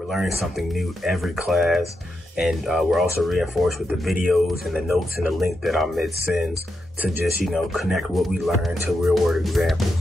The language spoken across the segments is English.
We're learning something new every class, and uh, we're also reinforced with the videos and the notes and the link that Ahmed sends to just, you know, connect what we learn to real world examples.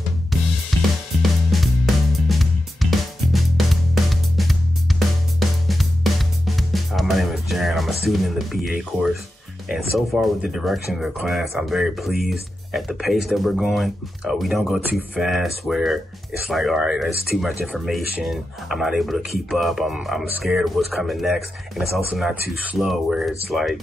Hi, my name is Jerrin. I'm a student in the BA course. And so far with the direction of the class, I'm very pleased at the pace that we're going. Uh, we don't go too fast where it's like, all right, that's too much information. I'm not able to keep up. I'm, I'm scared of what's coming next. And it's also not too slow where it's like,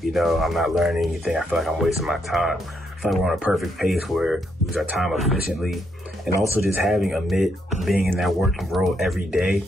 you know, I'm not learning anything. I feel like I'm wasting my time. I feel like we're on a perfect pace where we use our time efficiently. And also just having Amit being in that working role every day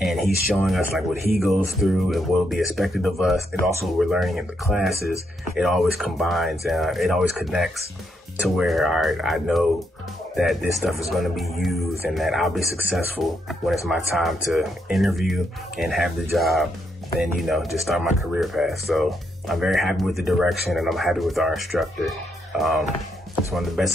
and he's showing us like what he goes through and what will be expected of us. And also we're learning in the classes. It always combines and uh, it always connects to where, all right, I know that this stuff is going to be used and that I'll be successful when it's my time to interview and have the job and, you know, just start my career path. So I'm very happy with the direction and I'm happy with our instructor. Um, it's one of the best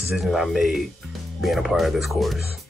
decisions I made being a part of this course.